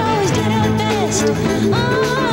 always did our best. Oh.